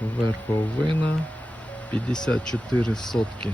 Верховина 54 сотки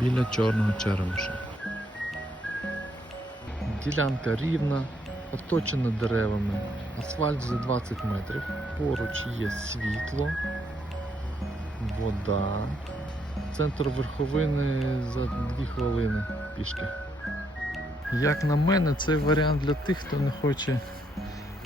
біля чорного черемша. Ділянка рівна, оточена деревами, асфальт за 20 метрів, поруч є світло, вода. Центр верховини за 2 хвилини пішки. Як на мене, це варіант для тих, хто не хоче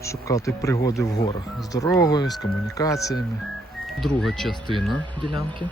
шукати пригоди в горах з дорогою, з комунікаціями. Друга частина ділянки,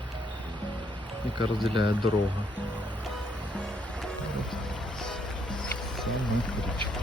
яка розділяє дорогу. Саме річка.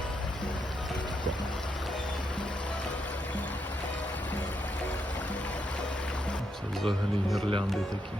Це взагалі гірлянди такі.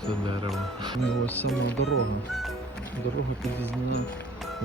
Це дерево. Ну ось сама дорога. Дорога під'їзна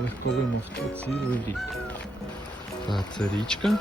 легковим авто цілий рік. Та це річка.